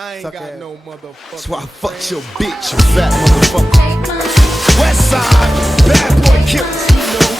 I ain't Suck got no motherfucker. That's why I fucked your bitch, you fat motherfucker. West side, bad boy killers.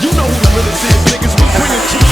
You know who the realest is, niggas. We bring it to.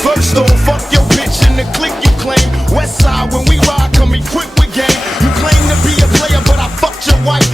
First off, fuck your bitch in the clique you claim. West side, when we ride, come equipped with game. You claim to be a player, but I fucked your wife.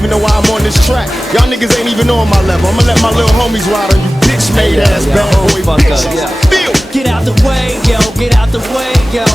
Even know why I'm on this track. Y'all niggas ain't even on my level. I'ma let my little homies ride on you, bitch made ass yo, bad boy bitches. yeah. Feel. Get out the way, yo, get out the way, yo.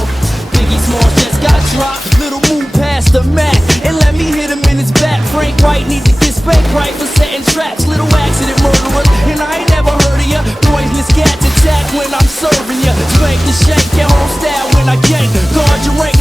Biggie Smalls just got dropped. Little move past the Mac and let me hit him in his back. Frank White need to get spanked right for setting traps. Little accident murderer, and I ain't never heard of ya. Poisonous cats attack when I'm serving ya. Spank the shake, your home style when I gank. Guard your rank,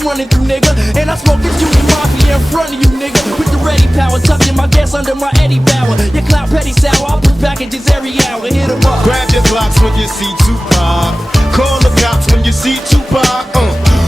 I'm running through, nigga. And I smoke this Junior Mafia in front of you, nigga. With the ready power, tucking my gas under my Eddie Bauer. Your clout petty sour, I'll put packages every hour. Hit 'em up. Grab your blocks when you see Tupac. Call the cops when you see Tupac. Uh,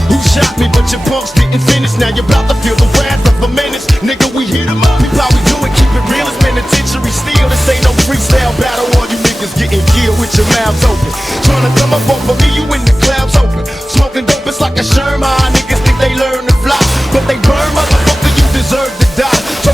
who shot me? But your punks didn't finish. Now you're about to feel the wrath of a menace. Nigga, we hit 'em up. We how we do it. Keep it real. It's penitentiary steel. This ain't no freestyle battle. All you niggas getting killed with your mouths open. Trying to come up off of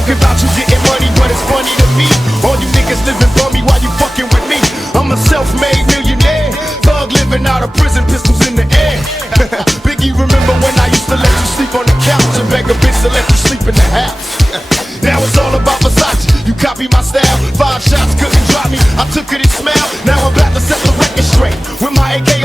Talking about you getting money, but it's funny to me. All you niggas living bummy while you fucking with me. I'm a self-made millionaire. Thug living out of prison, pistols in the air. Biggie, remember when I used to let you sleep on the couch and beg a bitch to let you sleep in the house? now it's all about Versace. You copy my style. Five shots couldn't drop me. I took it and smiled. Now I'm about to set the record straight. With my AK,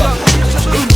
up.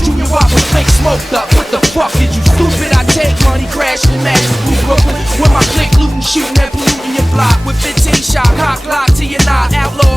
Junior fake smoked up. What the fuck is you stupid? I take money, crashing in Malibu, Brooklyn. With my clique looting, shooting and polluting your block. With 15 shot, cock lock to your knot. Outlaw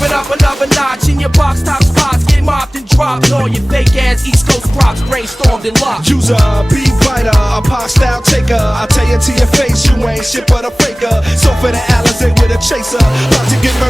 moving up another notch. In your box top spots, get mopped and dropped. All your fake ass East Coast props brainstormed and locked. User, be writer, a pop style taker. I tell you to your face, you ain't shit but a faker. So for the Alizé with a chaser, about to get murdered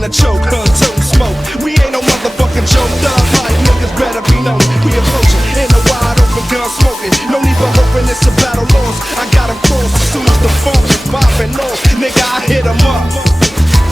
And a choke, toting smoke. We ain't no motherfucking joke, thug fight niggas better be known. We approaching in a wide open gun smoking. No need for hoping it's a battle lost. I got 'em crossed as soon as the phone is popping off. Nigga, I hit hit 'em up.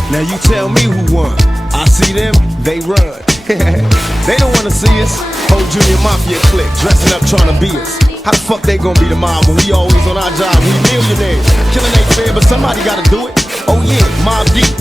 Now you tell me who won. I see them, they run. they don't wanna see us. Whole junior mafia clique dressing up trying to be us. How the fuck they gonna be the mob when we always on our job? We millionaires. Killing ain't fair, but somebody gotta do it. Oh yeah, Mob Deep.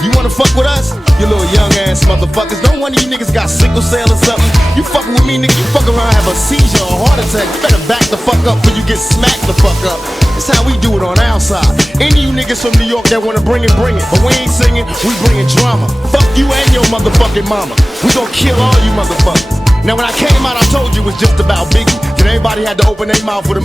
you wanna fuck with us? You little young ass motherfuckers. Don't one of you niggas got sickle cell or something. You fucking with me, nigga. You fuck around, have a seizure or heart attack. You better back the fuck up before you get smacked the fuck up. That's how we do it on our side. Any of you niggas from New York that wanna bring it, bring it. But we ain't singing, we bringing drama. Fuck you and your motherfucking mama. We gon' kill all you motherfuckers. Now when I came out, I told you it was just about Biggie. Then everybody had to open their mouth with a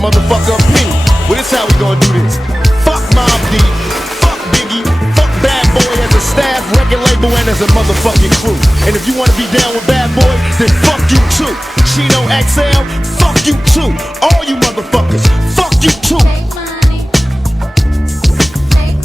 motherfucker opinion. Well, this how we gonna do this. Fuck Mob Deep. As motherfucking crew. And if you wanna be down with Bad Boy, then fuck you too. Chino XL, fuck you too. All you motherfuckers, fuck you too.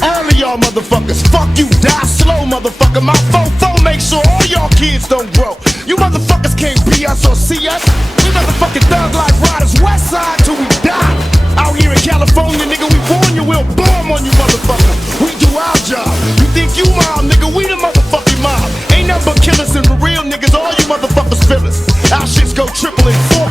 All of y'all motherfuckers, fuck you, die slow, motherfucker. My fofo make sure all y'all kids don't grow. You motherfuckers can't be us or see us. We motherfucking thug like riders, west side till we die. Out here in California, nigga, we warn you, we'll bomb on you, motherfucker. We do our job. You think you mob, nigga, we the motherfucking mob. Ain't nothing but killers and real niggas, all you motherfuckers us. Our shits go triple and four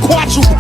quadruple.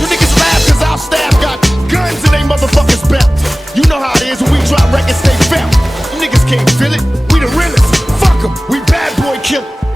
You niggas laugh cause our staff got guns in they motherfuckers belt. You know how it is. when we drop records, they felt. You niggas can't feel it. We the realest. Fuck 'em. We bad boy killer.